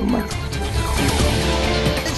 інформацію.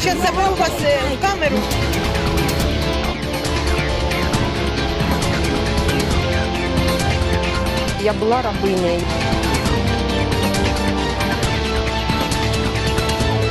Зараз заберу вас е, в камеру. Я була рабинею.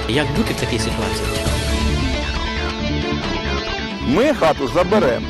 Як бути в такій ситуації? Ми хату заберемо.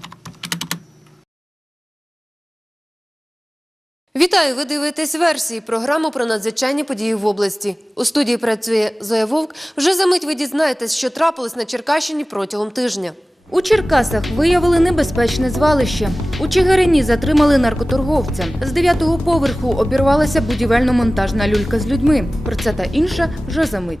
Вітаю! Ви дивитесь версії програму про надзвичайні події в області. У студії працює Зоя Вовк. Вже за мить ви дізнаєтесь, що трапилось на Черкащині протягом тижня. У Черкасах виявили небезпечне звалище. У Чигирині затримали наркоторговця. З дев'ятого поверху обірвалася будівельно-монтажна люлька з людьми. Про це та інше вже за мить.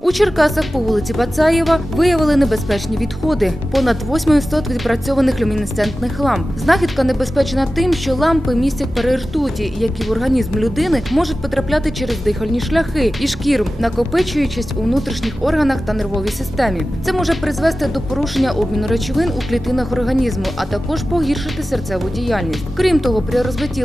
У Черкасах по вулиці Бацаєва виявили небезпечні відходи – понад 800 відпрацьованих люмінесцентних ламп. Знахідка небезпечна тим, що лампи містять перертуті, які в організм людини можуть потрапляти через дихальні шляхи і шкіру, накопичуючись у внутрішніх органах та нервовій системі. Це може призвести до порушення обміну речовин у клітинах організму, а також погіршити серцеву діяльність. Крім того, при розбитті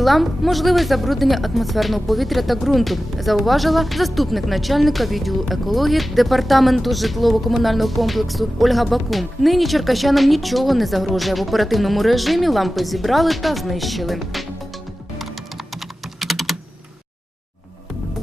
ламп можливе забруднення атмосферного повітря та ґрунту, зауважила заступник начальника відділу екології департаменту житлово-комунального комплексу Ольга Бакум. Нині черкащанам нічого не загрожує. В оперативному режимі лампи зібрали та знищили.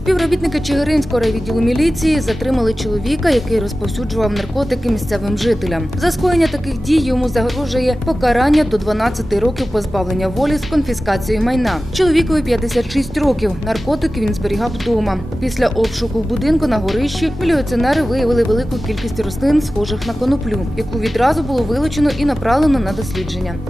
Співробітники Чигиринського райвідділу міліції затримали чоловіка, який розповсюджував наркотики місцевим жителям. За скоєння таких дій йому загрожує покарання до 12 років позбавлення волі з конфіскацією майна. Чоловікові 56 років. Наркотики він зберігав вдома. Після обшуку в будинку на горищі міліціонери виявили велику кількість рослин, схожих на коноплю, яку відразу було вилучено і направлено на дослідження.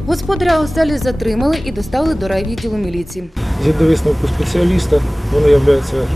Господаря оселі затримали і доставили до райвідділу міліції. Згідно висновку спеціаліста, воно є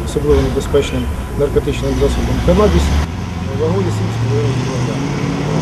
особливо небезпечним наркотичним засобом канабіс вагою 70 гривень кг.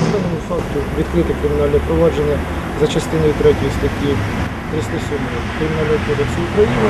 По даному факту відкрите кримінальне провадження за частиною 3 статті 307 Кримінального кодексу України.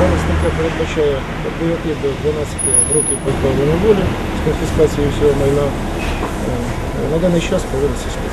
Дана стаття передбачає від 9 до 12 років позбавлення волі з конфіскацією всього майна. Е, На даний час проводиться слідство.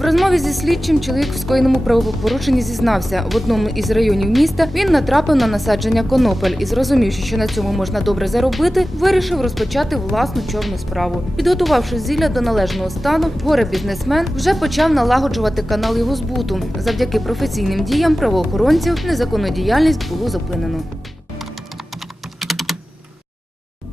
В розмові зі слідчим чоловік в скоєному правопорушенні зізнався. В одному із районів міста він натрапив на насадження конопель і, зрозумівши, що на цьому можна добре заробити, вирішив розпочати власну чорну справу. Підготувавши зілля до належного стану, горе бізнесмен вже почав налагоджувати канал його збуту. Завдяки професійним діям правоохоронців незаконну діяльність було зупинено.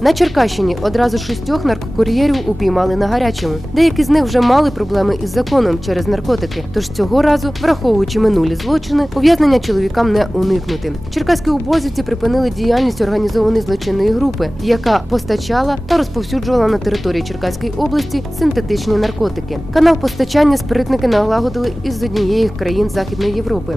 На Черкащині одразу шістьох наркокур'єрів упіймали на гарячому. Деякі з них вже мали проблеми із законом через наркотики. Тож цього разу, враховуючи минулі злочини, ув'язнення чоловікам не уникнути. Черкаські убозівці припинили діяльність організованої злочинної групи, яка постачала та розповсюджувала на території Черкаської області синтетичні наркотики. Канал постачання спиритники налагодили із однієї країн Західної Європи.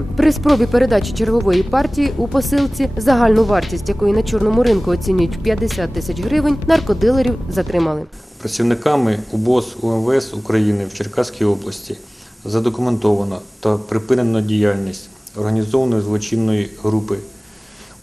При спробі передачі чергової партії у посилці, загальну вартість якої на чорному ринку оцінюють в 50 тисяч гривень, наркодилерів затримали. Працівниками УБОС УМВС України в Черкаській області задокументовано та припинено діяльність організованої злочинної групи,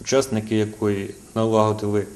учасники якої налагодили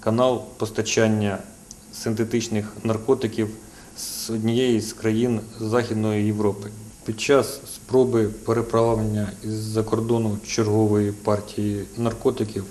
канал постачання синтетичних наркотиків з однієї з країн Західної Європи. Під час спроби переправлення із-за кордону чергової партії наркотиків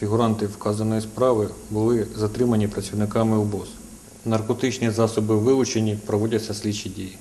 фігуранти вказаної справи були затримані працівниками УБОС. Наркотичні засоби вилучені, проводяться слідчі дії.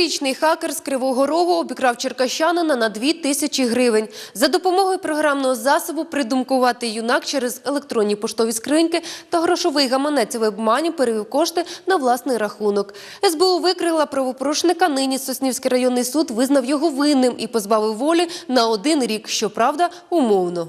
20-річний хакер з Кривого Рогу обікрав черкащанина на 2 тисячі гривень. За допомогою програмного засобу придумкувати юнак через електронні поштові скриньки та грошовий гаманець в обмані перевів кошти на власний рахунок. СБУ викрила правопорушника. Нині Соснівський районний суд визнав його винним і позбавив волі на один рік, щоправда, умовно.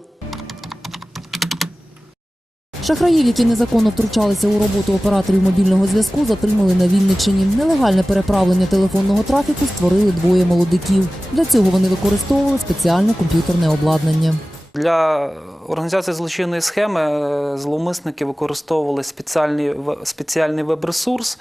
Шахраїв, які незаконно втручалися у роботу операторів мобільного зв'язку, затримали на Вінниччині. Нелегальне переправлення телефонного трафіку створили двоє молодиків. Для цього вони використовували спеціальне комп'ютерне обладнання. Для організації злочинної схеми е, зловмисники використовували спеціальний, спеціальний веб-ресурс,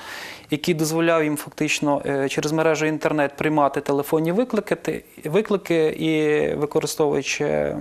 який дозволяв їм фактично е, через мережу інтернет приймати телефонні виклики, виклики і використовуючи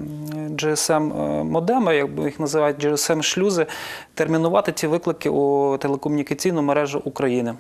GSM-модеми, як їх називають GSM-шлюзи, термінувати ці виклики у телекомунікаційну мережу України.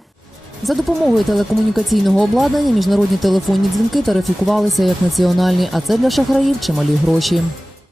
За допомогою телекомунікаційного обладнання міжнародні телефонні дзвінки тарифікувалися як національні, а це для шахраїв чималі гроші.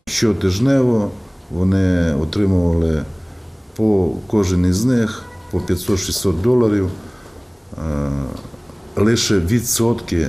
Щотижнево вони отримували по кожен із них по 500-600 доларів е, лише відсотки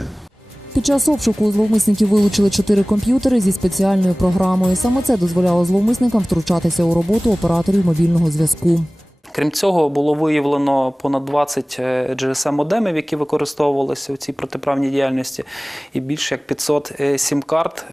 Під час обшуку у зловмисників вилучили чотири комп'ютери зі спеціальною програмою. Саме це дозволяло зловмисникам втручатися у роботу операторів мобільного зв'язку. Крім цього, було виявлено понад 20 GSM-модемів, які використовувалися у цій протиправній діяльності, і більше як 500 сім-карт.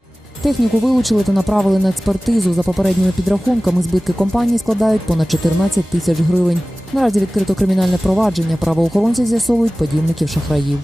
Техніку вилучили та направили на експертизу. За попередніми підрахунками збитки компанії складають понад 14 тисяч гривень. Наразі відкрито кримінальне провадження. Правоохоронці з'ясовують подільників шахраїв.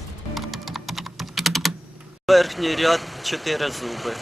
Верхній ряд чотири зуби.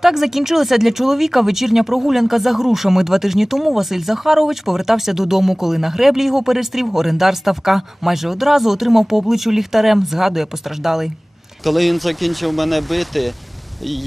Так закінчилася для чоловіка вечірня прогулянка за грушами. Два тижні тому Василь Захарович повертався додому, коли на греблі його перестрів орендар ставка. Майже одразу отримав по обличчю ліхтарем, згадує постраждалий. Коли він закінчив мене бити,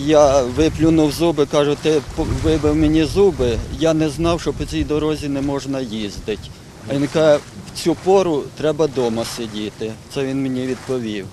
я виплюнув зуби, кажу, ти вибив мені зуби. Я не знав, що по цій дорозі не можна їздити. А він каже, в цю пору треба вдома сидіти. Це він мені відповів.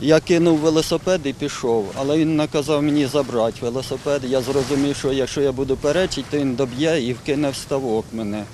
Я кинув велосипед і пішов, але він наказав мені забрати велосипед. Я зрозумів, що якщо я буду перечити, то він доб'є і вкине в ставок мене.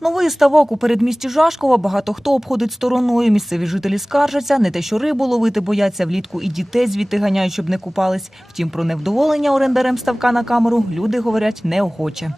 Новий ставок у передмісті Жашкова багато хто обходить стороною. Місцеві жителі скаржаться, не те, що рибу ловити бояться влітку і дітей звідти ганяють, щоб не купались. Втім, про невдоволення орендарем ставка на камеру люди говорять неохоче.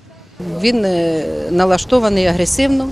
Він е, налаштований агресивно,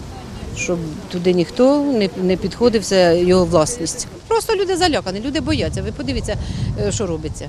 щоб туди ніхто не, не підходив, це його власність. Просто люди залякані, люди бояться. Ви подивіться, е, що робиться.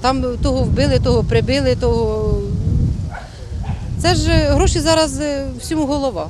Там того вбили, того прибили, того. Це ж е, гроші зараз всьому голова.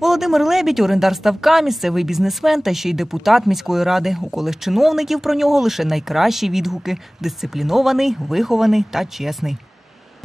Володимир Лебідь, орендар ставка, місцевий бізнесмен та ще й депутат міської ради. У колись чиновників про нього лише найкращі відгуки: дисциплінований, вихований та чесний.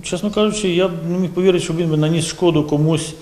Чесно кажучи, я не міг повірити, що він би наніс шкоду комусь,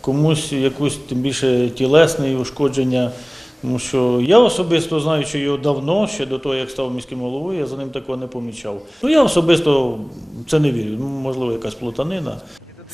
комусь якусь тим більше тілесне ушкодження. Тому що я особисто знаючи його давно, ще до того, як став міським головою, я за ним такого не помічав. Ну я особисто це не вірю. Можливо, якась плутанина.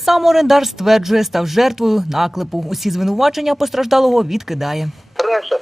Сам орендар стверджує, став жертвою наклепу. Усі звинувачення постраждалого відкидає. Раша,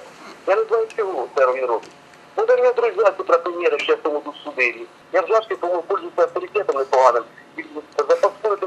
я не знаю, чего це він робить. Ну, до мене друзі, браконьєри, ще тому тут судили. Я в Жашки, тому пользуюся авторитетом непоганим. І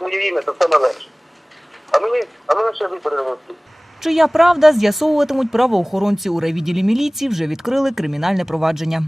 моє ім'я, це саме легше. А мені, а мене ще вибори не. Чия правда з'ясовуватимуть правоохоронці у райвідділі міліції. Вже відкрили кримінальне провадження.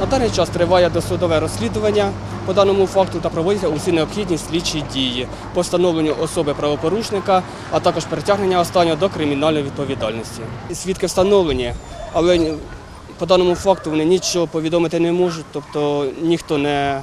На даний час триває досудове розслідування по даному факту та проводяться усі необхідні слідчі дії по встановленню особи правопорушника, а також притягнення останнього до кримінальної відповідальності. Свідки встановлені, але по даному факту вони нічого повідомити не можуть, тобто ніхто не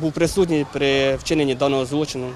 був присутній при вчиненні даного злочину.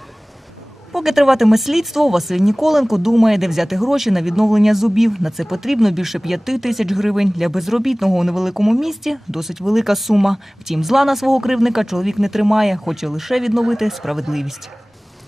Поки триватиме слідство, Василь Ніколенко думає, де взяти гроші на відновлення зубів. На це потрібно більше п'яти тисяч гривень. Для безробітного у невеликому місті досить велика сума. Втім, зла на свого кривника чоловік не тримає, хоче лише відновити справедливість.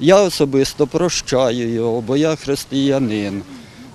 Я особисто прощаю його, бо я християнин.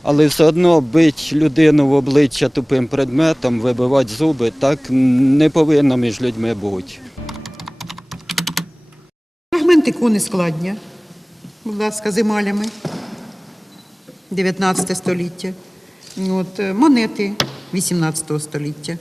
Але все одно бить людину в обличчя тупим предметом, вибивати зуби, так не повинно між людьми бути. Фрагменти конескладня, будь ласка, з емалями 19 століття. От, е, монети 18 століття.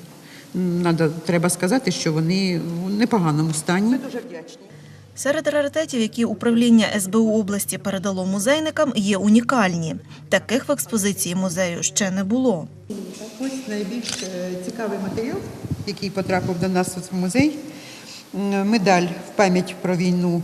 Надо, треба сказати, що вони в непоганому стані. Ми дуже вдячні. Серед раритетів, які управління СБУ області передало музейникам, є унікальні. Таких в експозиції музею ще не було. Ось найбільш е, цікавий матеріал, який потрапив до нас в музей. Медаль в пам'ять про війну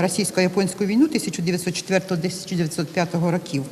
російсько-японську війну 1904-1905 років.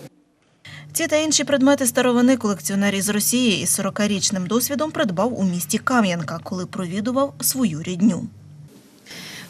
Ці та інші предмети старовини колекціонер із Росії із 40-річним досвідом придбав у місті Кам'янка, коли провідував свою рідню.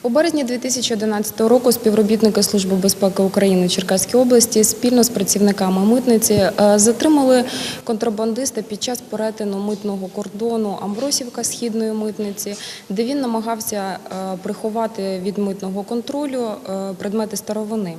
У березні 2011 року співробітники Служби безпеки України Черкаської області спільно з працівниками митниці е, затримали контрабандиста під час перетину митного кордону Амбросівка східної митниці, де він намагався е, приховати від митного контролю е, предмети старовини.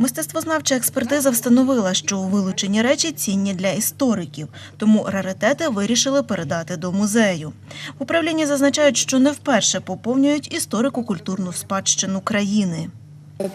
Мистецтвознавча експертиза встановила, що вилучені речі цінні для істориків, тому раритети вирішили передати до музею. В управлінні зазначають, що не вперше поповнюють історико-культурну спадщину країни.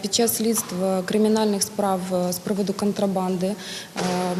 Під час слідства кримінальних справ е, з приводу контрабанди е,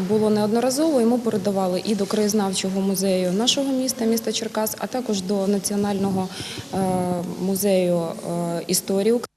було неодноразово. Йому передавали і до краєзнавчого музею нашого міста, міста Черкас, а також до Національного е, музею історії України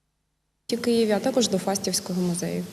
Києві, а також до Фастівського музею.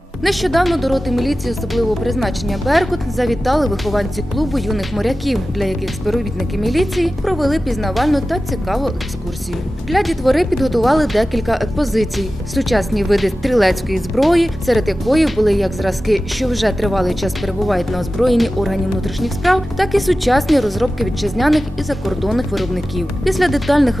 Нещодавно до роти міліції особливого призначення Беркут завітали вихованці клубу юних моряків, для яких співробітники міліції провели пізнавальну та цікаву екскурсію. Для дітвори підготували декілька експозицій: сучасні види стрілецької зброї, серед якої були як зразки, що вже тривалий час перебувають на озброєнні органів внутрішніх справ, так і сучасні розробки вітчизняних і закордонних виробників. Після детальних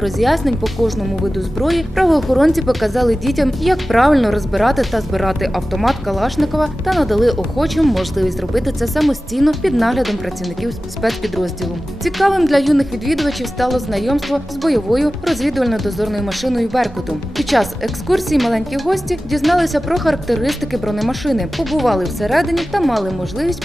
роз'яснень по кожному виду зброї правоохоронці показали дітям, як правильно розбирати та збирати автомат Калашникова та надали охочим можливість зробити це самостійно під наглядом працівників спецпідрозділу. Цікавим для юних відвідувачів стало знайомство з бойовою розвідувально-дозорною машиною Беркуту. Під час екскурсії маленькі гості дізналися про характеристики бронемашини, побували всередині та мали можливість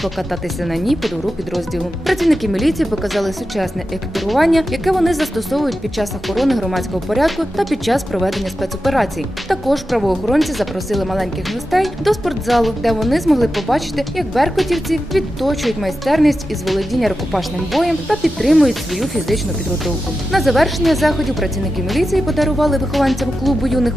покататися на ній по двору підрозділу. Працівники міліції показали сучасне екіпірування, яке вони застосовують під час охорони громадського порядку та під час проведення спецоперацій. Також правоохоронці запросили маленьких гостей до спортзалу, де вони змогли побачити, як беркутівці відточують майстерність із володіння рукопашним боєм та підтримують свою фізичну підготовку. На завершення заходів працівники міліції подарували вихованцям клубу юних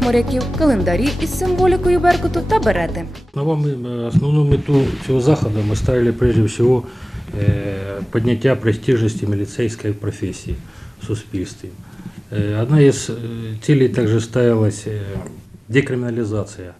моряків календарі із символікою Беркуту та берети. На е, основну мету цього заходу ми ставили прежде всього е, підняття престижності міліцейської професії в суспільстві. Е, Одна із цілей також ставилась е, декриміналізація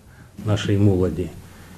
нашої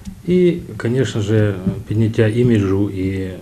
молоді. І, звісно ж, підняття іміджу і е,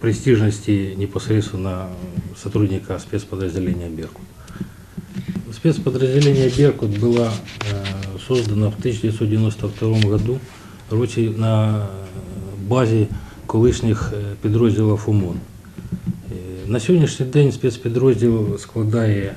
престижности непосредственно сотрудника спецподразделения «Беркут». Спецподразделение «Беркут» было э, создано в 1992 году на базі колишніх е, підрозділів ОМОН. На сьогоднішній день спецпідрозділ складає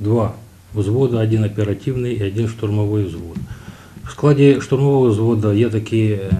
два взводи, один оперативний і один штурмовий взвод. В складі штурмового взводу є такі е,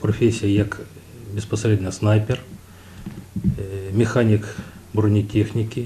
професії, як безпосередньо снайпер, е, механік бронетехніки,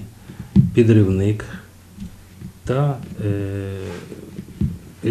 підривник та е,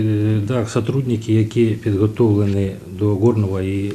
е, сотрудники, які підготовлені до горного і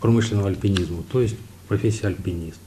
промишленого альпінізму, тобто професія альпініст.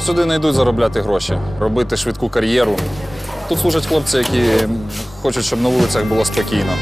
Сюди не йдуть заробляти гроші, робити швидку кар'єру. Тут служать хлопці, які хочуть, щоб на вулицях було спокійно.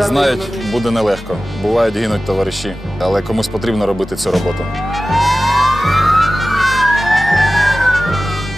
Знають, буде нелегко. Бувають, гинуть товариші, але комусь потрібно робити цю роботу.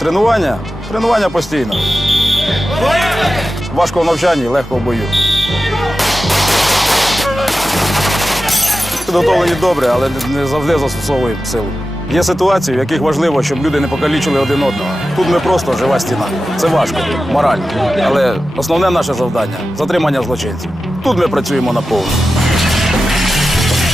Тренування? Тренування постійно. Важко в навчанні, легко в бою. Підготовлені добре, але не завжди застосовуємо силу. Є ситуації, в яких важливо, щоб люди не покалічили один одного. Тут ми просто жива стіна. Це важко, морально. Але основне наше завдання затримання злочинців. Тут ми працюємо на повну.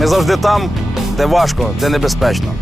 Ми завжди там, де важко, де небезпечно.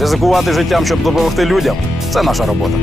Ризикувати життям, щоб допомогти людям це наша робота.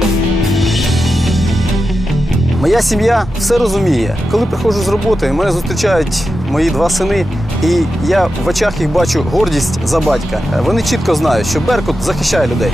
Моя сім'я все розуміє. Коли приходжу з роботи, мене зустрічають мої два сини, і я в очах їх бачу гордість за батька. Вони чітко знають, що Беркут захищає людей.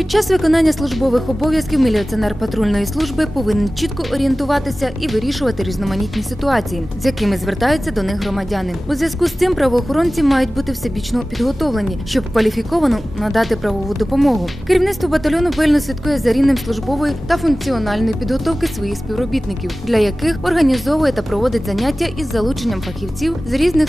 Під час виконання службових обов'язків міліціонер патрульної служби повинен чітко орієнтуватися і вирішувати різноманітні ситуації, з якими звертаються до них громадяни. У зв'язку з цим правоохоронці мають бути всебічно підготовлені, щоб кваліфіковано надати правову допомогу. Керівництво батальйону пильно слідкує за рівнем службової та функціональної підготовки своїх співробітників, для яких організовує та проводить заняття із залученням фахівців з різних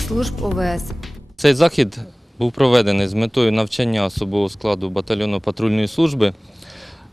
служб ОВС. Цей захід був проведений з метою навчання особового складу батальйону патрульної служби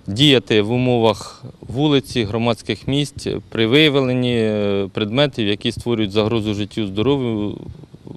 діяти в умовах вулиці, громадських місць при виявленні е, предметів, які створюють загрозу життю здоров'ю,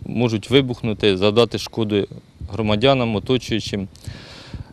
можуть вибухнути, завдати шкоди громадянам, оточуючим.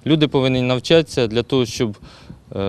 Люди повинні навчатися для того, щоб е,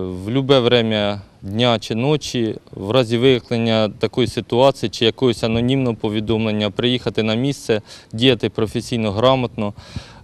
в будь-яке время дня чи ночі, в разі виявлення такої ситуації чи якогось анонімного повідомлення, приїхати на місце, діяти професійно грамотно,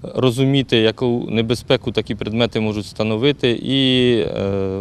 розуміти, яку небезпеку такі предмети можуть становити, і е,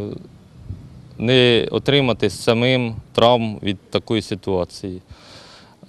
не отримати самим травм від такої ситуації.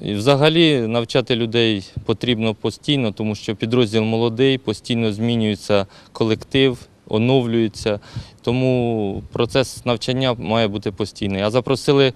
І взагалі навчати людей потрібно постійно, тому що підрозділ молодий, постійно змінюється колектив, оновлюється. Тому процес навчання має бути постійний. А запросили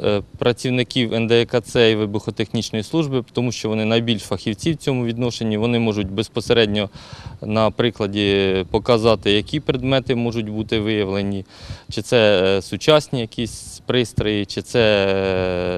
е, працівників НДКЦ і вибухотехнічної служби, тому що вони найбільш фахівці в цьому відношенні. Вони можуть безпосередньо на прикладі показати, які предмети можуть бути виявлені, чи це е, сучасні якісь пристрої, чи це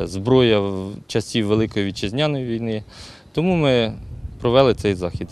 е, зброя в часів Великої вітчизняної війни. Тому ми провели цей захід.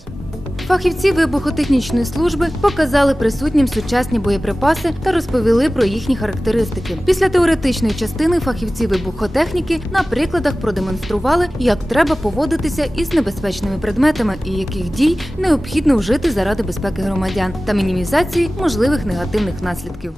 Фахівці вибухотехнічної служби показали присутнім сучасні боєприпаси та розповіли про їхні характеристики. Після теоретичної частини фахівці вибухотехніки на прикладах продемонстрували, як треба поводитися із небезпечними предметами і яких дій необхідно вжити заради безпеки громадян та мінімізації можливих негативних наслідків.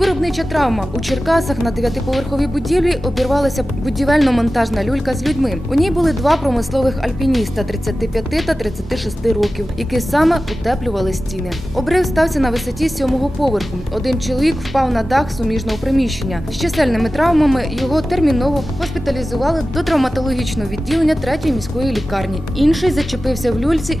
Виробнича травма у Черкасах на дев'ятиповерховій будівлі обірвалася будівельно-монтажна люлька з людьми. У ній були два промислових альпініста 35 та 36 років, які саме утеплювали стіни. Обрив стався на висоті сьомого поверху. Один чоловік впав на дах суміжного приміщення. З чисельними травмами його терміново госпіталізували до травматологічного відділення третьої міської лікарні. Інший зачепився в люльці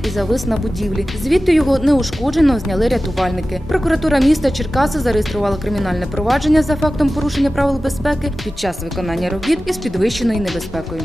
і завис на будівлі. Звідти його неушкоджено зняли рятувальники. Прокуратура міста Черкаси зареєструвала кримінальне провадження за фактом порушення правил безпеки під час виконання робіт із підвищеною небезпекою.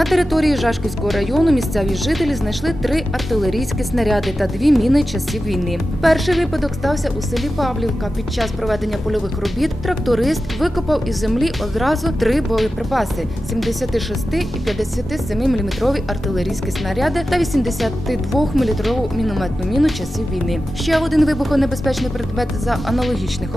На території Жашківського району місцеві жителі знайшли три артилерійські снаряди та дві міни часів війни. Перший випадок стався у селі Павлівка. Під час проведення польових робіт тракторист викопав із землі одразу три боєприпаси: 76 і 57 мм артилерійські снаряди та 82 мм мінометну міну часів війни. Ще один вибухонебезпечний предмет за аналогічних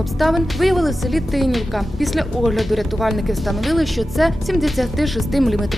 обставин виявили в селі Тинівка. Після огляду рятувальники встановили, що це 76 мм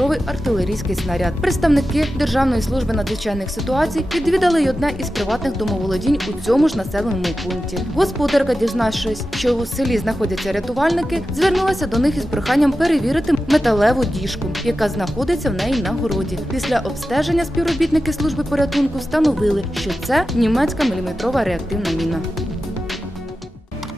артилерійський снаряд. Представники Державної служби надзвичайних ситуацій відвідали й одне із приватних домоволодінь у цьому ж населеному пункті. Господарка, дізнавшись, що у селі знаходяться рятувальники, звернулася до них із проханням перевірити металеву діжку, яка знаходиться в неї на городі. Після обстеження співробітники служби порятунку встановили, що це німецька міліметрова реактивна міна.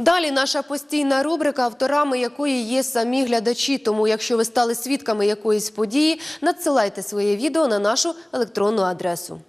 Далі наша постійна рубрика, авторами якої є самі глядачі. Тому, якщо ви стали свідками якоїсь події, надсилайте своє відео на нашу електронну адресу.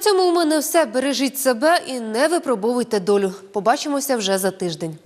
Цьому у мене все. Бережіть себе і не випробовуйте долю. Побачимося вже за тиждень.